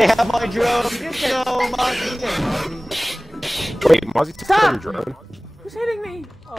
They have my drone. No, Mozzie. Wait, Mozzie took Stop! your drone. Who's hitting me? Oh,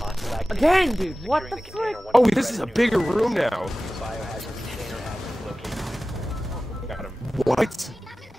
Hostile activity. again, dude. What the frick? Oh, this is a bigger room now. biohazard container has been located. Got him. What?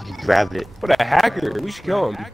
He grabbed it. What a hacker. We should kill him.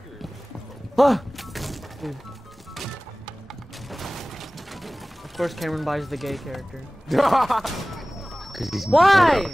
Huh. Of course, Cameron buys the gay character. Cause he's Why?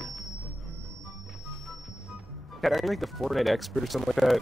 God, are you like the Fortnite expert or something like that?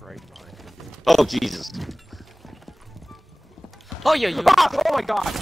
Right. Oh Jesus. Oh yeah, you. Ah, oh my god!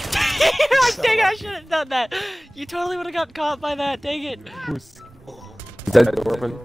Dang it, I should have done that. You totally would have got caught by that. Dang it. Who's... Is that the orphan?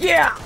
Yeah.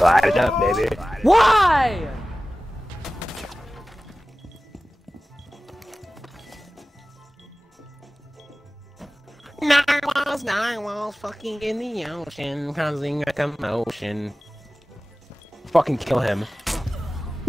Light it up, baby. Why? Narwhals, narwhals, fucking in the ocean, causing a commotion. Fucking kill him.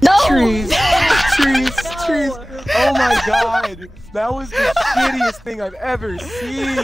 No. Trees! trees! Trees! Oh my god! That was the shittiest thing I've ever seen!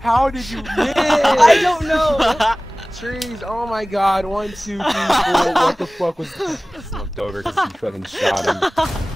How did you miss? I don't know. Trees! Oh my god! One, two, three, four. What the fuck was this? Looked over because he fucking shot him.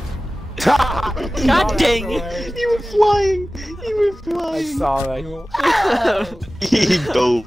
God dang it. You were flying. You were I flying. saw that. he dove.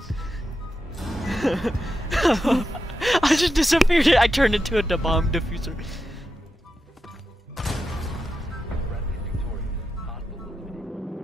I just disappeared. I turned into a bomb diffuser. Friendly is victorious. Hostiles eliminated.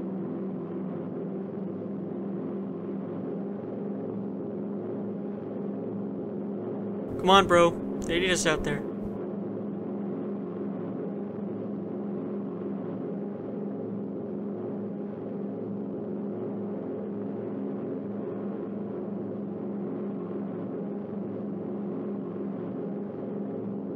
Come on, bro. They need us out there.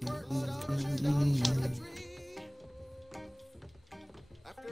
You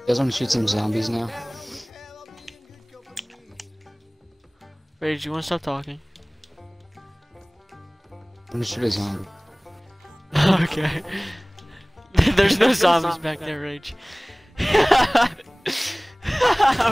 guys want to shoot some zombies now? Rage, you wanna stop talking? I'm gonna shoot a zombie. okay. There's no zombies back there, Rage.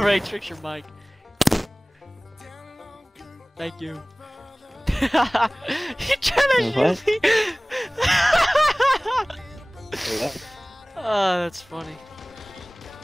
Rage, fix your mic. Thank you. you trying to What? shoot me? oh, that's funny.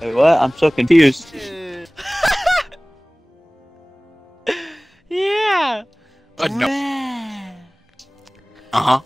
Wait, what? I'm so confused. yeah. Uh, no. Uh huh.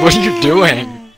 What are you doing?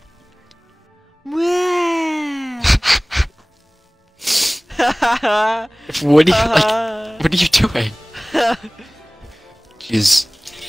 What are you like? What are you doing? Jeez.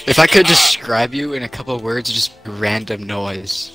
If I could describe you in a couple of words, just random noise.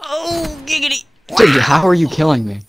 oh, giggity. Dude, how are you killing me?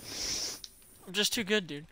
I'm just too good, dude.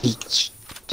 He-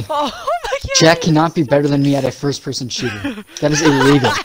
oh, oh my god. Jack cannot be better than me at a first-person shooter. That is illegal.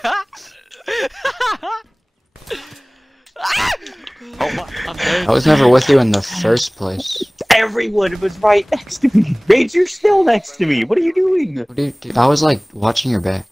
Oh my. I'm dead. I was never with you in the first place. Everyone was right next to me. Rage, you're still next to me. What are you doing? What do you do? I was like watching your back.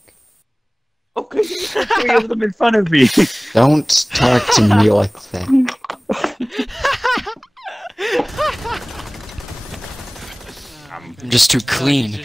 Oh, cause there's three of them in front of me. Don't talk to me like that. I'm just too clean.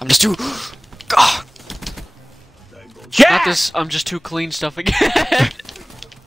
I'm just too. Ah, Not this. I'm just too clean stuff again.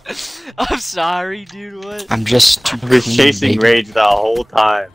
I'm sorry, dude. What? I'm just too I was clean, chasing baby. Rage the whole time.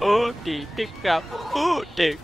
Oh, dick, dick, out. Oh, dick.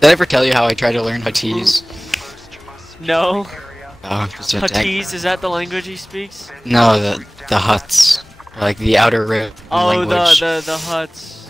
Did I ever tell you how I tried to learn Huttese? No. Oh, Huttese, is that the language he speaks? No, the the Hutts, like the outer rim Oh, language. the the the Hutts.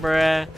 Bruh.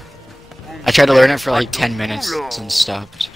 I tried to learn it for like 10 minutes and stopped.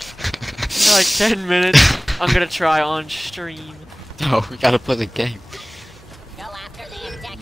For like 10 minutes. I'm gonna try on stream. No, oh, we gotta play the game.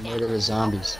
Murder the zombies.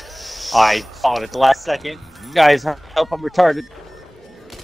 I thought at the last second. You Guys, help! I'm retarded.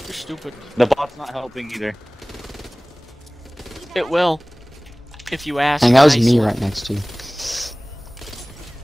You're stupid. The bot's not helping either. It will. If you ask. And that was nicely. me right next to you.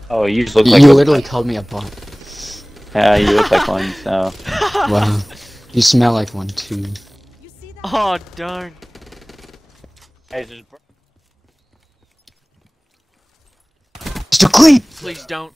Oh, you just look You, like you a- literally called me a bot. Yeah, you look like one. So Wow. You smell like one too. Oh, darn. Hey, just- Mr. Clean! Please don't.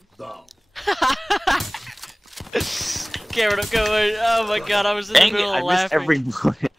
Cameron, I'm going. Oh my god, I was in dang the it! middle I of missed every bullet.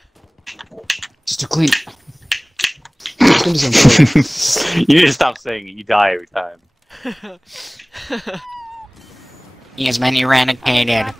Mr. Clean! It's gonna be some fun. you need to stop saying it. You die every time. He has been eradicated.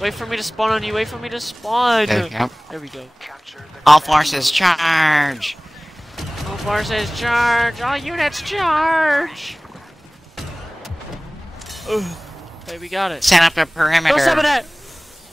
Wait for me to spawn on you. Wait for me to spawn. There we go. There we go. All forces charge! Forces charge. All units charge. Ugh. Hey, we got it. Set up a perimeter. Don't stop it at.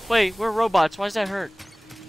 Wait, we're robots. Why does that hurt?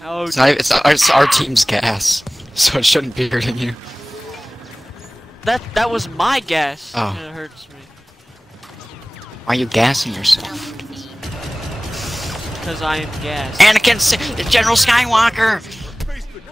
Oh, It's, not, it's, our, it's our team's gas, so it shouldn't be hurting you. that that was my gas. Oh. It hurts me Why are you gassing yourself? because I am gas. Anakin, General Skywalker!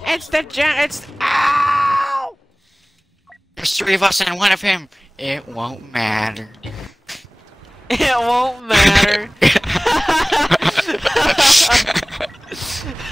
It's the gen- it's- Ow! There's three of us and one of him. It won't matter. it won't matter.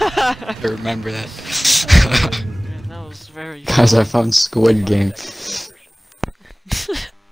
I remember that. Man, that was very. Guys, I found Squid Game.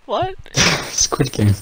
what? Squid Game.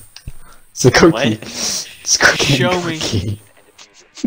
It's a cookie. What? Squid Game Show me.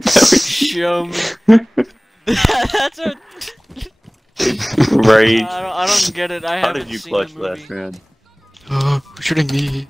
Show me. That's a. Rage. Uh, I don't, I don't get it. I How did you seen clutch last round? Oh, who's shooting me?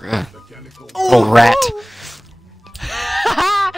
Rat. Oh, rat.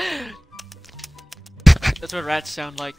That's what rats sound like.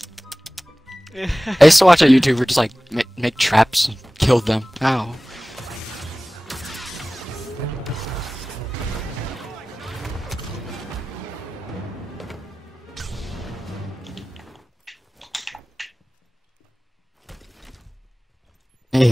I used to watch a YouTuber just like make, make traps and kill them. Ow.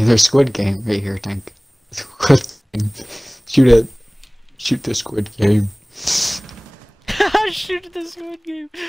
There's Squid Game right here, Tank. Shoot it. Shoot the Squid Game. Shoot the squid game.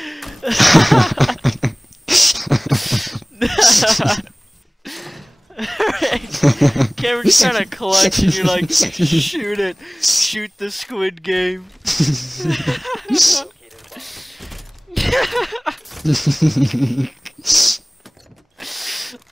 Alright. Cameron's trying to clutch and you're like, shoot it. Shoot the squid game.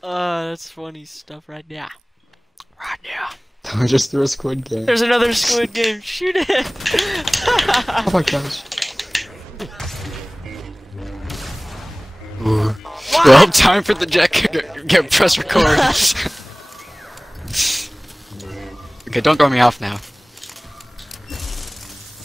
Uh, that's funny stuff right now. Right now. I just threw a Squid Game. There's another squid game. Shoot it. Oh my gosh. Ooh. Well, time for the jack. Get, get press record. okay, don't throw me off now.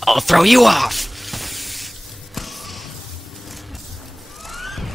I'll throw you off.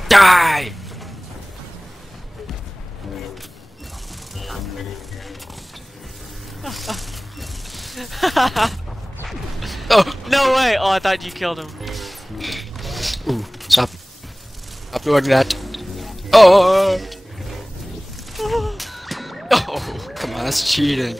Die. Oh, no way. Oh, I thought you killed him. Ooh, stop. Stop doing that. Oh. Oh, come on, that's cheating.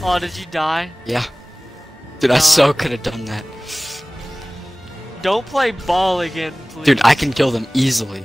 Oh, did you die? Yeah. Dude, I so could have done that. Don't play ball again, please. Dude, I can kill them easily.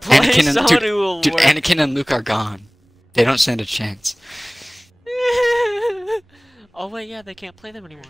play Anakin and dude, dude. Anakin and Luke are gone. They don't stand a chance. Oh wait, yeah, they can't play them anymore.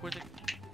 Where the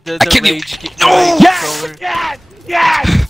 the, I the can't be- rage, ga- No! rage Yes! controller. Yes! Yes!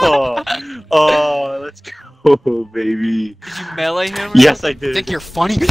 oh, oh, let's go, baby. Did you melee him? or Yes, I did. Think you're funny?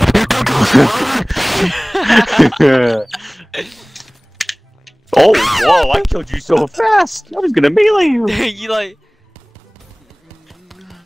oh, whoa! I killed you so fast. I was gonna melee you. you like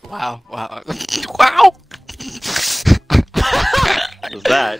wow, wow. wow! What was that?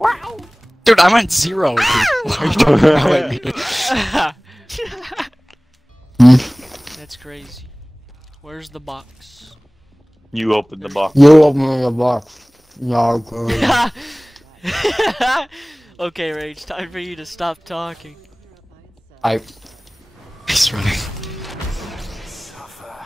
Dude, I'm on zero, dude. Why are you talking? That's crazy. Where's the box? You opened the box. You open the box. Yeah, good. Okay, Rage, time for you to stop talking. I. He's running.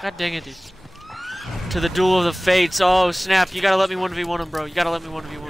God dang it, dude. To the duel of the fates. Oh, snap. You gotta let me 1v1 him, bro. You gotta let me 1v1 him.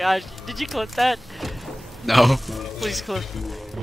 Gosh. Did you clip that? No. Please clip.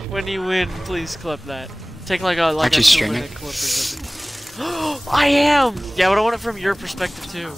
When you win, please clip that. Take like a like a two clip or something. I am. Yeah, but I want it from your perspective too.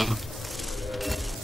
Uh-huh.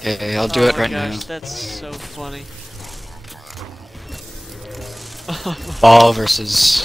Okay, I'll do oh it right gosh, now. That's so funny. Ball versus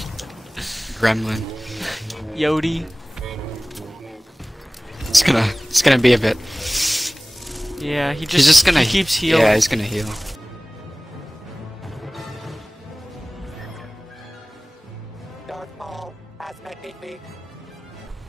Gremlin. Yodi. It's gonna, it's gonna be a bit. Yeah, he just he's just gonna he keeps healing. Yeah, he's gonna heal.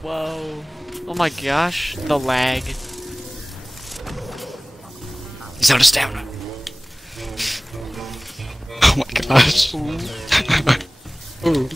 Whoa. Oh my gosh, the lag. He's out of stamina. Oh my gosh. Ooh. Ooh.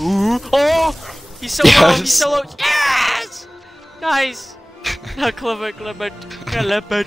Ooh. Oh! He's so low, he's so low. Yes! Nice! Now clip it, clip it, clip it.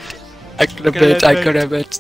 I could it, I mate. could.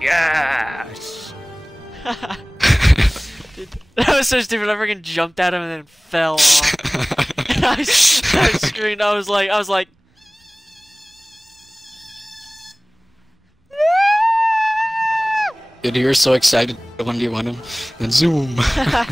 Yes. Dude, that was so stupid. I freaking jumped at him and then fell off. and I, s- I screamed. I was like, I was like. Dude, you were so excited when you won him. Then zoom. I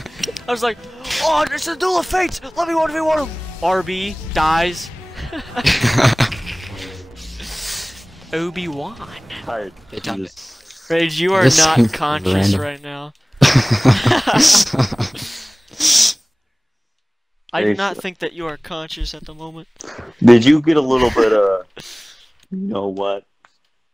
was like, oh, it's a duel of fates. Let me one v one him. RB dies. Obi Wan. Tired. They done it. Rage, you are This not conscious random. right now. I do not think that you are conscious at the moment. Did you get a little bit of, you know what?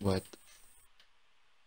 what?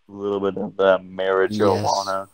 A little bit of uh, marijuana.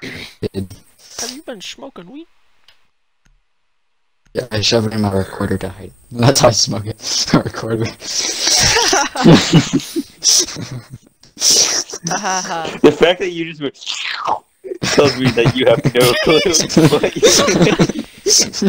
Did Have you been smoking weed? Yeah, I shoved it in my recorder to hide. That's how I smoke it. My recorder. The fact that you just went tells me that you have no clue.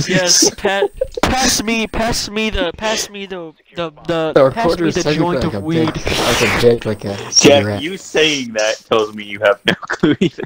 yes, pa pass me, pass me the, pass me the, the, the, The pass recorder me the joint like a of weed. big, like a big, like a Jack, cigarette. you saying that tells me you have no clue either.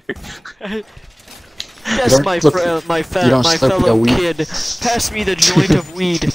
Yes, my slip- fr uh, my, you my fellow kid, pass me the joint of weed.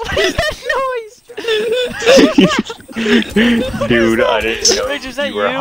what is that noise? Dude, I didn't know Rage, is that you were you?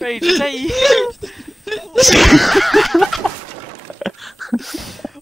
Rage, is that you?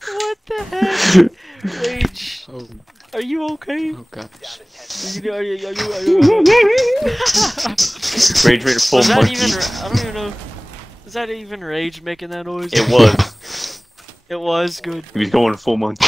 what the heck? Rage, are you okay? oh gosh. Are you, are you, are you, Rage made a full Was that monkey. even? I don't even know. Is that even Rage making that noise? It was. It was good. He was going full monkey.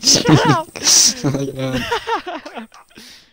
Shut up! Yeah.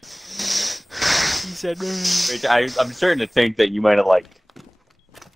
He said. Rage, I, I'm starting to think that you might have like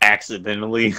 accidentally.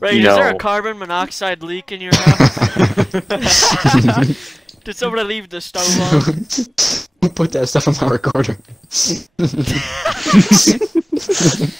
Rage, You is there a carbon monoxide leak in your house? Did somebody leave the stove on? Put that stuff on my recorder.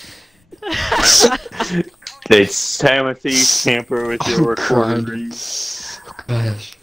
They Timothy tamper with your Oh, God. recording. Oh, gosh.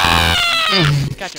Oh, Gotcha.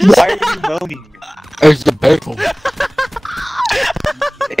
Why are you moaning? It's the bagel.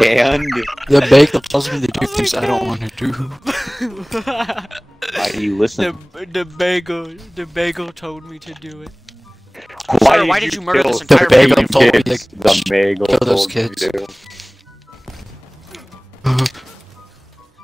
And The bagel tells me to do things I don't want to do. why do you listen? the bagel the bagel told me to do it. Why, Sir, why did you murder kill this entire the bagel told me to The bagel kill those told you kids. to.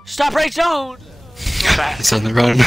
Stop Rage Zone! It's on the run.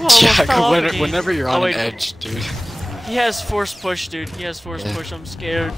Oh, yeah, when, whenever you're Oh, on wait. an edge, dude. He has force push, dude. He has force Yeah. push. I'm scared.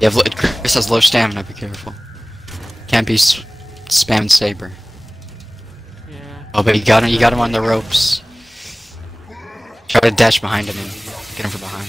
Yeah, Chris has low stamina, be careful. Can't be s- spam saber. Yeah. Oh, but you got him. You got him on the ropes. Try to dash behind him and get him from behind.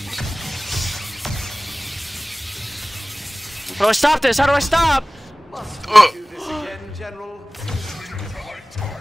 How do I stop this? How do I stop? Do this again, General.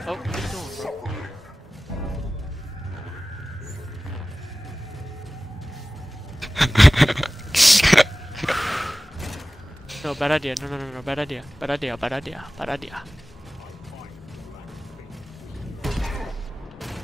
Oh, No, bad idea. No, no, no, no, bad idea. Bad idea, bad idea, bad idea.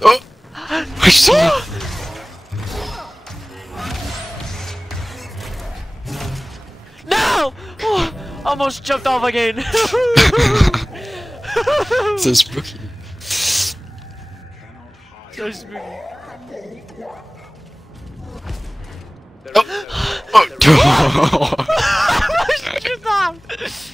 Oh! I saw. No! Oh, almost jumped off again. so spooky. so spooky. Shut up!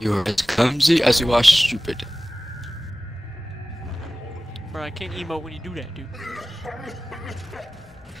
you are as clumsy as you are stupid. Bro, I can't emote when you do that, dude.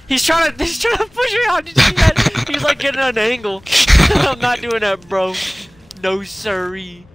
He's trying to, he's trying to push me out. Did you see that? He's like getting an angle. I'm not doing that, bro. No siree.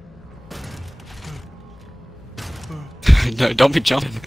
no, don't be jumping.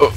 No!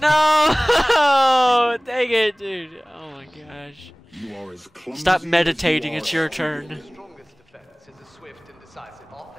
no! Dang it, dude. Oh my gosh. Stop meditating. It's your turn. Strongest defense is a swift and.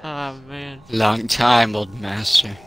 Oh man. Long time, old master.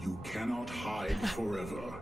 You cannot hide forever.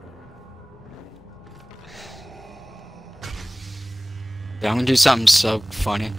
Yeah, I'm gonna do something so funny.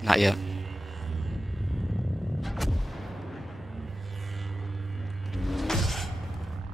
Oh, not yet.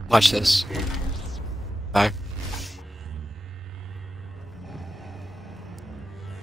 Watch this. Bye.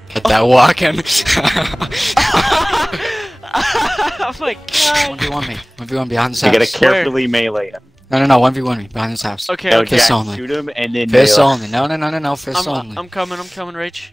Get that oh. walking. oh my god. 1v1 me. 1v1 behind this You gotta carefully melee him. No, no, no. 1v1 me behind this house. Okay, No, okay. Fist only. shoot him and then Fist only. No, no, no, no, no. Fist I'm, only. I'm coming, I'm coming, Rach.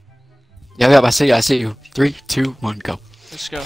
Yeah, yeah, I see you, I see you. Three, two, one, go. Let's go.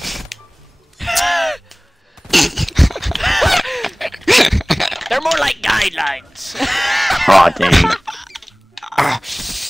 They're more like guidelines. Aw, oh, dang.